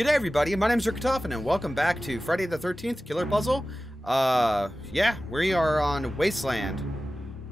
G'day everybody, my name's Ricktophin and welcome back to Friday the 13th Killer Puzzle. Uh, yeah, we are on Wasteland.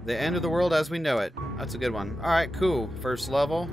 The end of the world as we know it. That's a good one. Alright, cool. First level.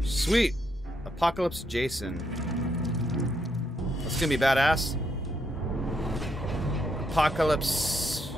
Sweet. Apocalypse Jason. That's gonna be badass. Apocalypse...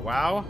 Wow.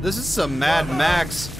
This is some Mad Max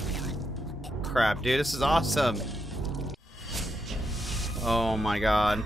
crap, dude. This is awesome. Oh my god.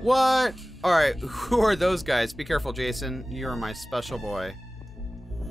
What? Alright, who are those guys? Be careful, Jason. You're my special boy.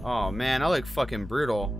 Oh man, I look fucking brutal.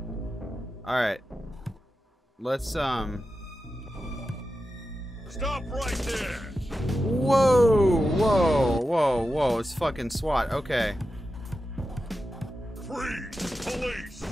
Alright. Let's, um... Stop right there! Whoa! Whoa! Whoa! Whoa! It's fucking SWAT. Okay. Freeze! Police!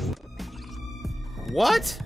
What?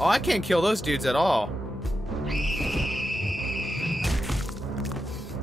Oh, I can't kill those dudes at all.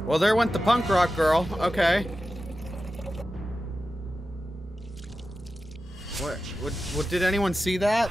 Well, there went the punk rock girl. Okay. What, what, what, did anyone see that?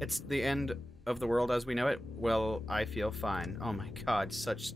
It's the end of the world as we know it. Well, I feel fine. Oh my god, such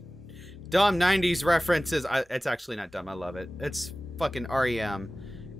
dumb 90s references. I, it's actually not dumb. I love it. It's fucking REM.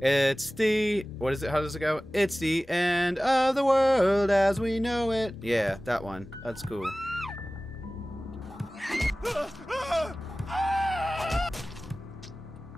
It's the what is it? How does it go? It's the end of the world as we know it. Yeah, that one. That's cool.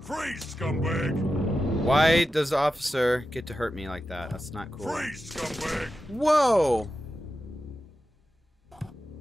Freeze, scumbag! Why does the officer get to hurt me like that? That's not cool. Freeze, scumbag! Whoa!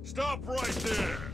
Stop right there!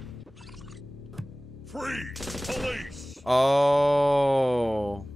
Freeze! Police! Oh.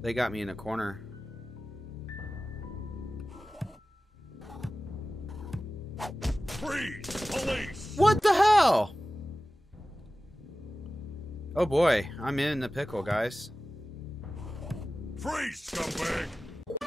They got me in a corner. Freeze! Police! What the hell? Oh boy, I'm in the pickle, guys. Freeze, scumbag!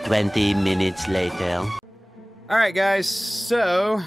20 minutes later. Alright, guys, so.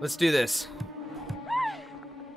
Let's do this.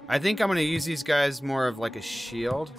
I think I'm gonna use these guys more of like a shield.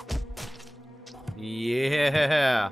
Yeah.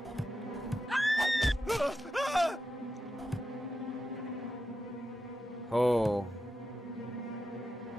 Oh.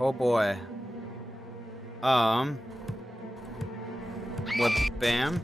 Oh boy. Um. What? Bam.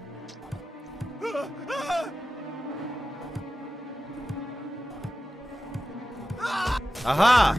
Aha!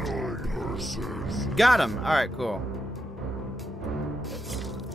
Got him. All right, cool.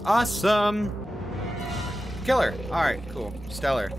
Awesome. Killer. All right, cool. Stellar.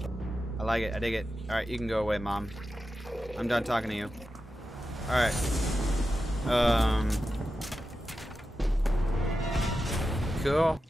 I like it. I dig it. All right, you can go away, mom. I'm done talking to you. All right. Um. Cool.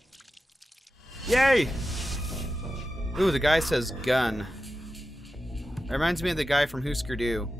Yay! Ooh, the guy says gun. That reminds me of the guy from Husker Du.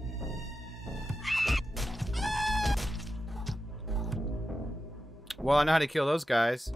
Well, I know how to kill those guys.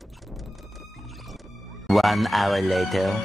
One hour later.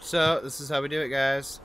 So, this is how we do it, guys.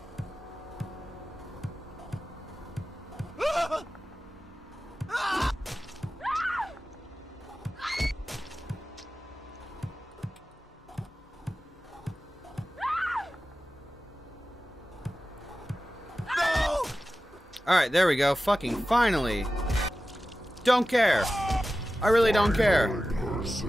Alright, there we go. Fucking finally. Don't care. I really don't care.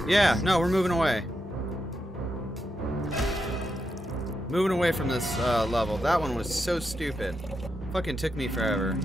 Yeah, no, we're moving away. Moving away from this uh, level. That one was so stupid. Fucking took me forever.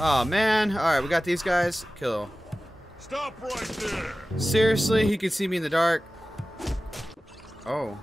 Oh man. Alright, we got these guys. Kill. Stop right there! Seriously, he could see me in the dark. Oh.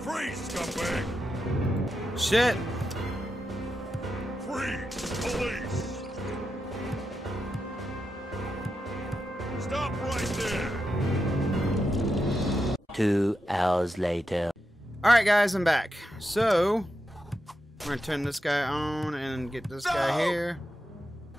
Freeze, scumbag! Shit. Freeze! Police! Stop right there! Two hours later. Alright guys, I'm back. So, We're gonna turn this guy on and get this guy here.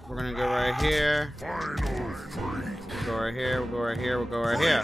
We're gonna go right here. Go right here. We'll go right here. We'll go right here.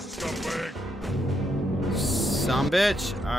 Some bitch. All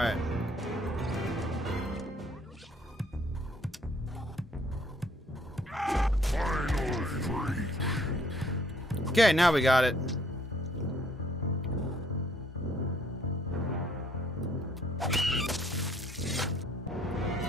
Okay, now we got it.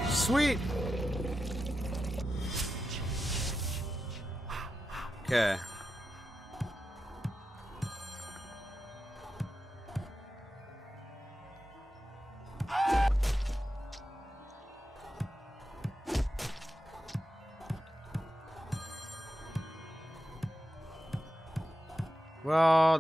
Sweet. Okay.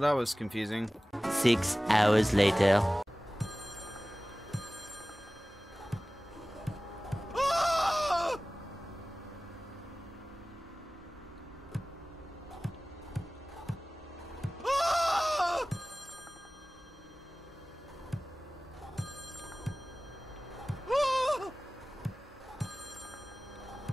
That was confusing. Six hours later.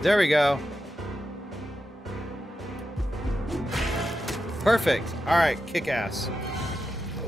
There we go. Perfect. Alright, kick ass.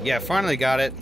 Yeah, finally got it.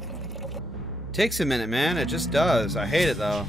Takes a minute, man. It just does. I hate it, though.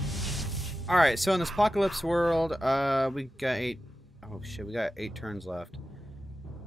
Alright, so in this apocalypse world, uh, we got eight... Oh, shit, we got eight turns left.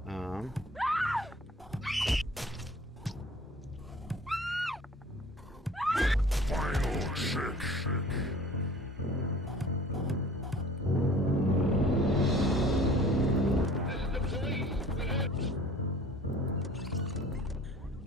Um...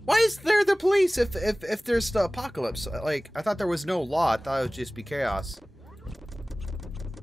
Why is there the police if if if there's the apocalypse? Like I thought there was no law. I thought it would just be chaos.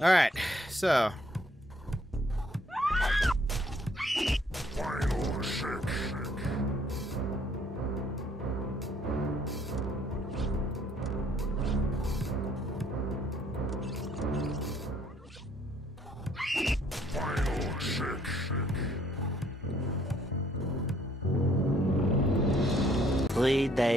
All right, so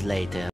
days later.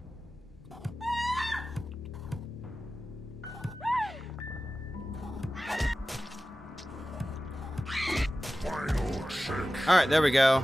all right, there we go.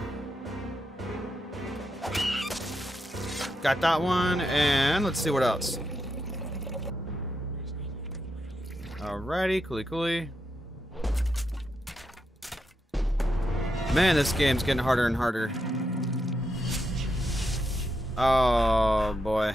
Got that one, and let's see what else. Alrighty, coolie coolie. Man, this game's getting harder and harder. Oh boy.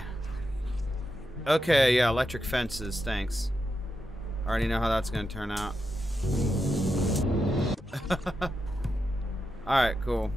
Okay, yeah, electric fences, thanks. Already know how that's gonna turn out. Alright, cool.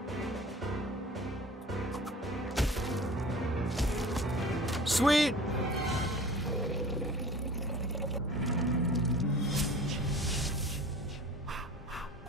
Sweet!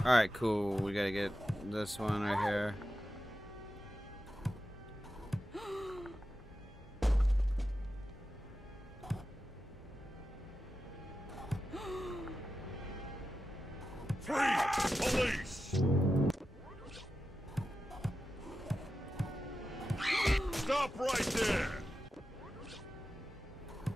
Alright, cool. We gotta get this one right here.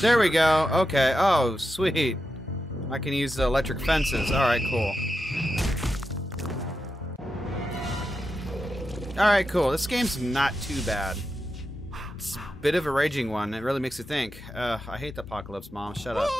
There we go. Okay. Oh, sweet. I can use the electric fences. Alright, cool. Alright, cool. This game's not too bad. It's a bit of a raging one. It really makes you think. Uh, I hate the apocalypse, Mom. Shut up.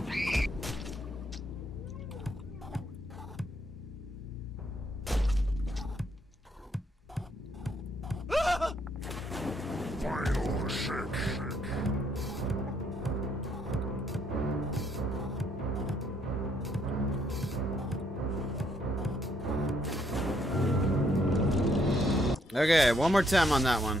Okay, one more time on that one.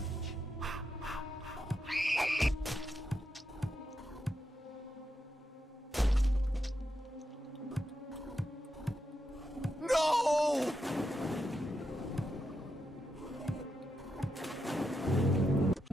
No!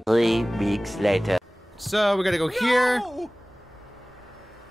Three weeks later. So we gotta go here.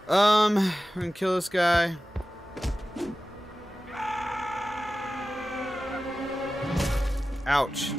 Um, we're gonna kill this guy. Ouch.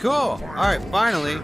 Cool. All right, finally.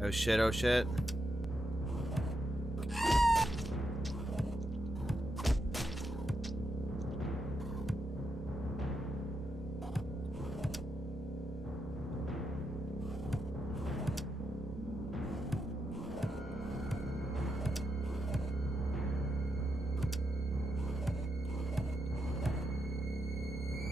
Oh shit, oh shit.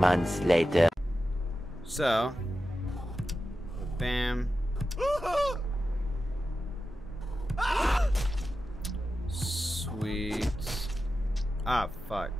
Months later. So, bam. Sweet. Ah, fuck.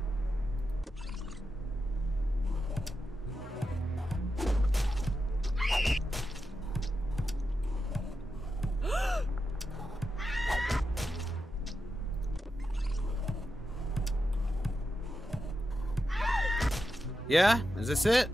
Yeah? Is this it?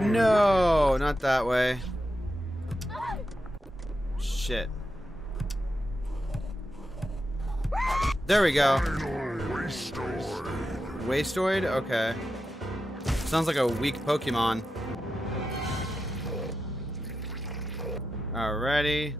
No, not that way. Shit. There we go. Wastoid? Okay. Sounds like a weak Pokemon. Alrighty.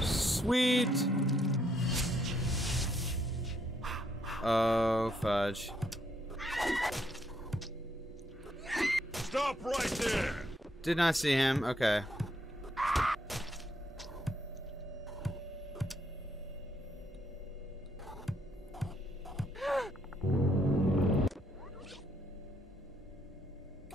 Sweet. Oh, fudge. Stop right there! Did not see him. Okay.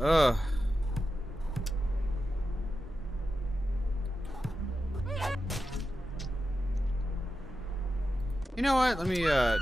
Ugh. You know what? Let me, uh...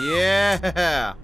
Yeah!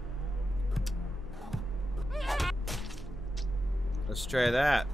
Let's try that.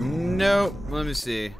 Nope. Let me see.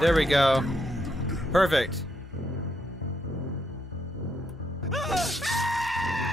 There we go. Perfect.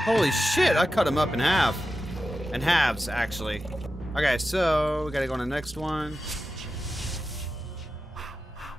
Holy shit, I cut him up in half. In halves, actually. Okay, so we gotta go on the next one.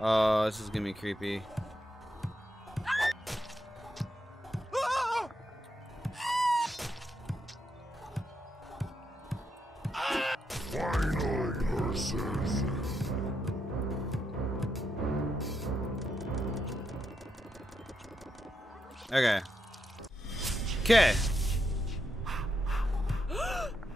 Oh, this is gonna be creepy. Okay. Okay.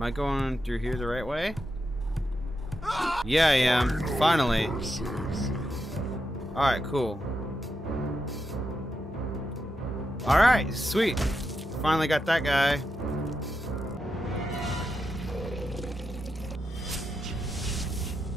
Am I going through here the right way? Yeah, I am. Finally. Alright, cool. Alright, sweet. Finally got that guy.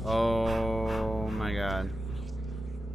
Oh my god.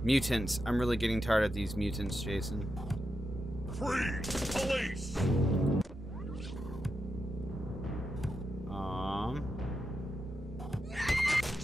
Mutants. I'm really getting tired of these mutants, Jason. Freeze! Police!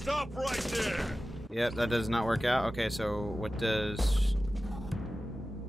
Stop right there! Yep, that does not work out. Okay, so what does...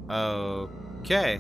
Okay.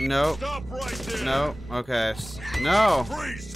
Nope. Stop right there! No. Okay. No. Freeze!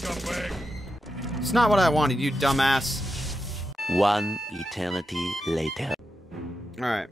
It's not what I wanted, you dumbass. One eternity later. Alright.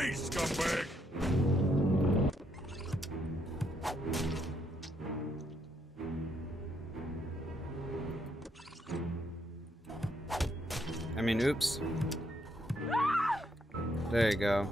Freeze, scumbag! I mean, oops. There you go.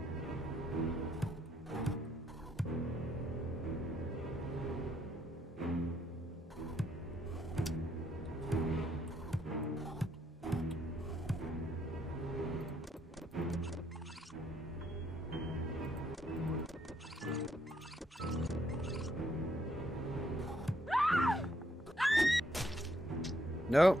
Nope.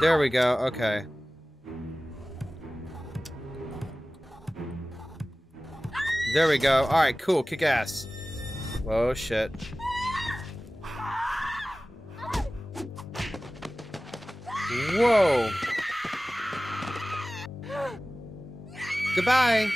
There we go. Okay. There we go. All right, cool. Kick ass. Whoa, oh, shit. Whoa. Goodbye.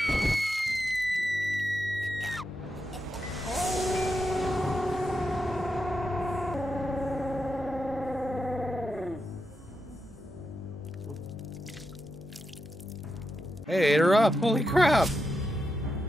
Hey, ate her up. Holy crap.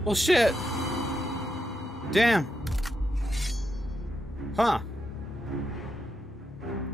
Well, shit. Damn. Huh.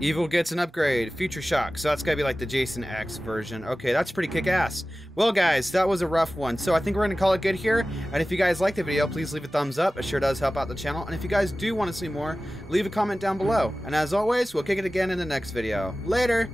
Evil gets an upgrade. Future Shock. So that's gotta be like the Jason X version. Okay, that's pretty kick-ass. Well, guys, that was a rough one. So I think we're gonna call it good here. And if you guys like the video, please leave a thumbs up. It sure does help out the channel. And if you guys do want to see more, leave a comment down below. And as always, we'll kick it again in the next video. Later!